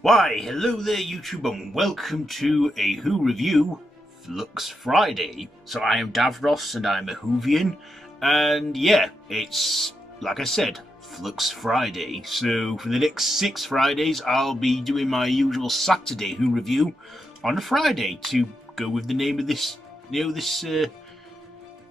Why, hello there YouTube and welcome to a Who review, Flux Friday. So I am DavRoss and I'm a Whovian, and yeah, it's, like I said, Flux Friday. So for the next six Fridays I'll be doing my usual Saturday Who review on a Friday to go with the name of this, you know, this uh,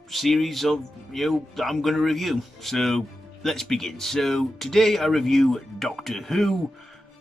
series of, you know, that I'm going to review. So let's begin. So today I review Doctor Who,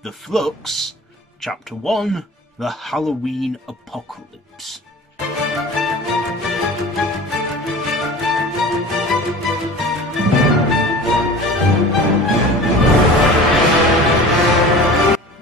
The Flux, Chapter 1, The Halloween Apocalypse.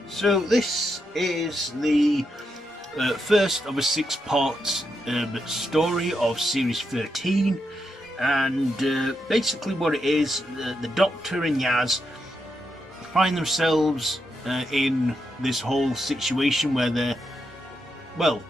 So this is the uh, first of a six-part um, story of Series 13 and uh, basically what it is, the Doctor and Yaz find themselves uh, in this whole situation where they're, well,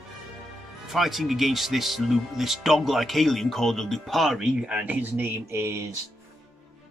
fighting against this this dog-like alien called a Lupari, and his name is,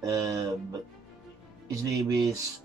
um, his name is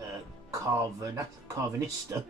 uh, Karvan Karvanista,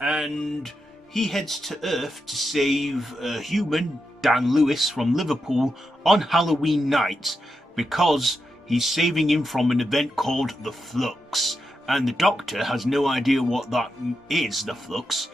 and he heads to Earth to save a human Dan Lewis from Liverpool on Halloween night because he's saving him from an event called the Flux, and the Doctor has no idea what that is, the Flux.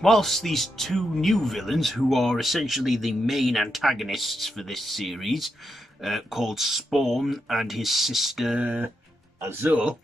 Whilst these two new villains, who are essentially the main antagonists for this series, uh, called Swarm and his sister Azure,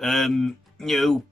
um, you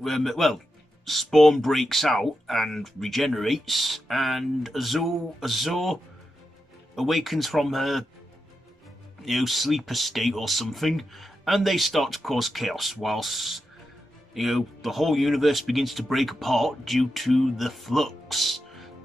know, um, well, Swarm breaks out and regenerates, and Azure, Azure awakens from her you know, sleeper state or something, and they start to cause chaos whilst you know the whole universe begins to break apart due to the flux.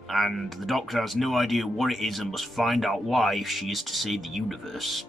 And the Doctor has no idea what it is and must find out why if she is to save the universe.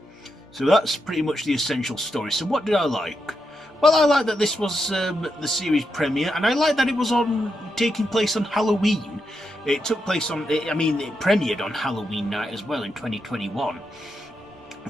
So that's pretty much the essential story. So what did I like? Well, I like that this was um, the series premiere, and I like that it was on taking place on Halloween. It took place on, I mean, it premiered on Halloween night as well in 2021.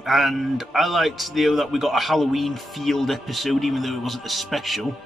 And I liked know, that we got a Halloween field episode, even though it wasn't a special.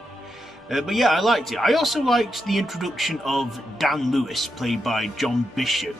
Uh, but yeah, I liked it. I also liked the introduction of Dan Lewis, played by John Bishop.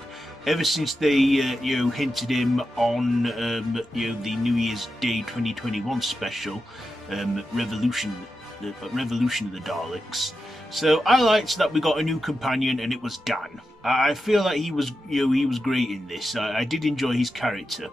Ever since they, uh, you know, hinted him on, um, you know, the New Year's Day 2021 special, um, Revolution, the Revolution of the Daleks. So I liked that we got a new companion, and it was Dan. I feel like he was, you know, he was great in this. I, I did enjoy his character.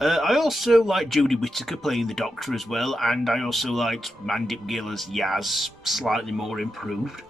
Uh, I also liked Jodie Whittaker playing the Doctor as well, and I also liked Mandip Gill as Yaz, slightly more improved.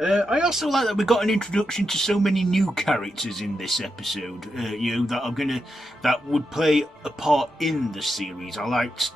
Uh, I also like that we got an introduction to so many new characters in this episode. Uh, you know that are gonna that would play a part in the series. I liked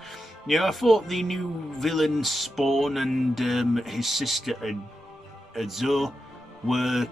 yeah, I thought the new villain Swarm and um, his sister Azure were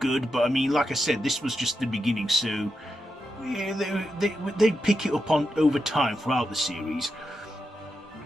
good, but I mean, like I said, this was just the beginning, so they, they, they'd pick it up on over time throughout the series.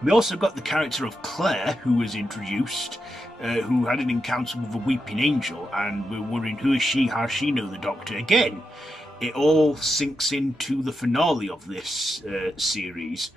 We also got the character of Claire, who was introduced, uh, who had an encounter with a weeping angel, and we're wondering who is she, how she know the Doctor. Again, it all sinks into the finale of this uh, series.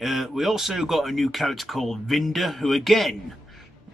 Uh, we also got a new character called Vinder, who again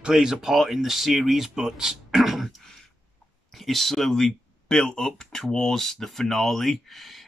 plays a part in the series, but is slowly built up towards the finale.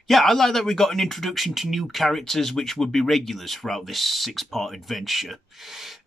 Yeah, I like that we got an introduction to new characters which would be regulars throughout this six-part adventure.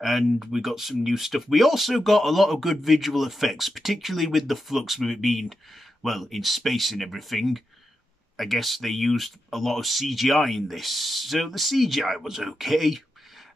And we got some new stuff. We also got a lot of good visual effects, particularly with the flux with it being, well, in space and everything. I guess they used a lot of CGI in this, so the CGI was okay.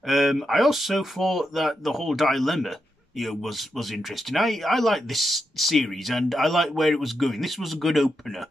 Um, I also thought that the whole dilemma you know, was was interesting. I I like this series and I like where it was going. This was a good opener.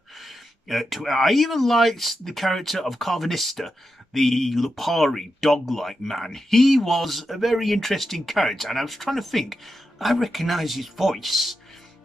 Uh, to, I even liked the character of Karvanista, the Lupari dog-like man. He was a very interesting character, and I was trying to think. I recognise his voice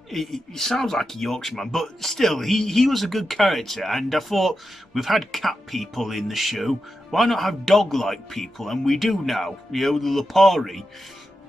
he, sounds like a Yorkshireman, but still, he, he was a good character. And I thought we've had cat people in the show, why not have dog-like people? And we do now. You know, the Lupari.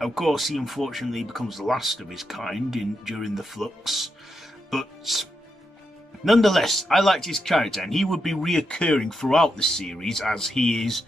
Of course, he unfortunately becomes the last of his kind in during the flux, but nonetheless, I liked his character, and he would be reoccurring throughout the series as he is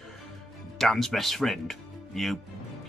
Dan's best friend. You know,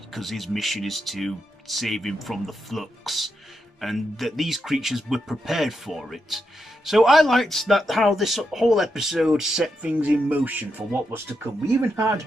because his mission is to save him from the flux, and that these creatures were prepared for it. So I liked that how this whole episode set things in motion for what was to come. We even had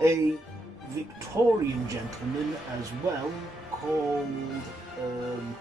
a Victorian gentleman as well called um,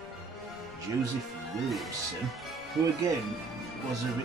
Joseph Williamson, who again was a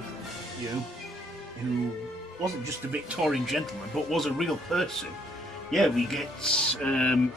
you know who wasn't just a Victorian gentleman but was a real person. Yeah, we get um,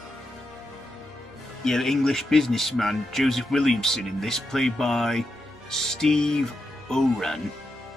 yeah English businessman Joseph Williamson in this, played by Steve Oram,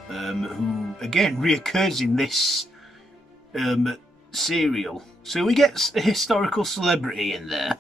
um, who again reoccurs in this um, serial. So we get a historical celebrity in there.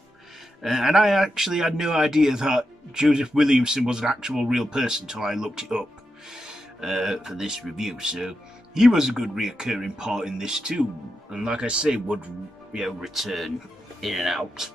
Uh, and I actually had no idea that Joseph Williamson was an actual real person until I looked it up uh, for this review. So he was a good reoccurring part in this too, and like I say, would you know return in and out.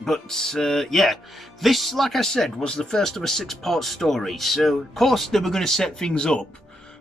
But uh, yeah, this, like I said, was the first of a six-part story. So of course they were going to set things up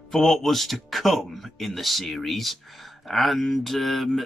for what was to come in the series, and um,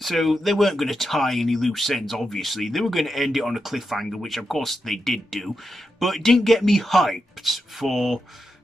so they weren't going to tie any loose ends, obviously. They were going to end it on a cliffhanger, which of course they did do, but it didn't get me hyped for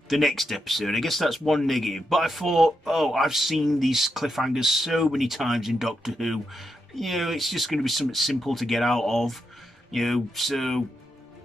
the next episode. I guess that's one negative. But I thought, oh, I've seen these cliffhangers so many times in Doctor Who. You know, it's just going to be something simple to get out of. You know, so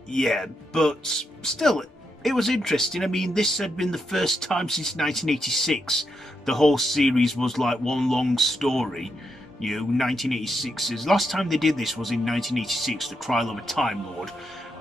yeah. But still, it was interesting. I mean, this had been the first time since 1986 the whole series was like one long story you know, 1986 is last time they did this was in 1986, the trial of a Time Lord.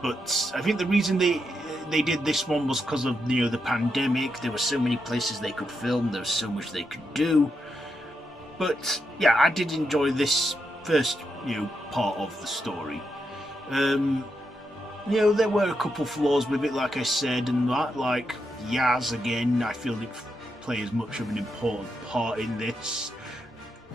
But I think the reason they they did this one was because of you know the pandemic. There were so many places they could film. There was so much they could do. But yeah, I did enjoy this first you know part of the story. Um, you know, there were a couple flaws with it, like I said, and that like Yaz again. I feel it plays much of an important part in this,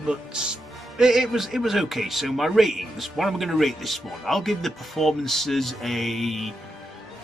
but it, it, was it was okay. So my ratings, what am I going to rate this one? I'll give the performances a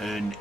an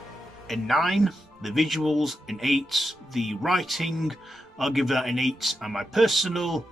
a nine, the visuals an eight, the writing I'll give that an eight, and my personal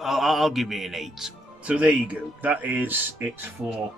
I'll, I'll give it an eight. So there you go. That is it for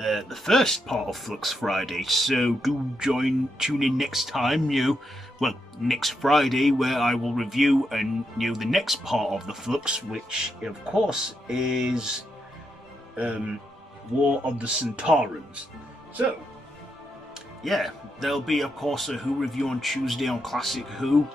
uh, the first part of Flux Friday. So do join, tune in next time. You. Well, next Friday, where I will review and you know the next part of the Flux, which of course is um, War of the Sontarans. So, yeah, there'll be of course a Who review on Tuesday on Classic Who,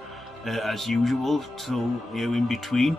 uh, as usual, till you know in between.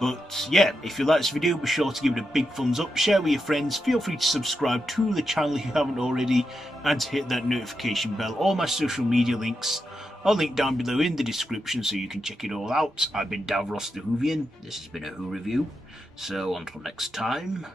But yeah, if you like this video, be sure to give it a big thumbs up, share with your friends, feel free to subscribe to the channel if you haven't already, and to hit that notification bell. All my social media links I'll link down below in the description so you can check it all out. I've been DavRoss the Whovian. This has been a Who review. So until next time,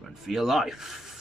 run for your life.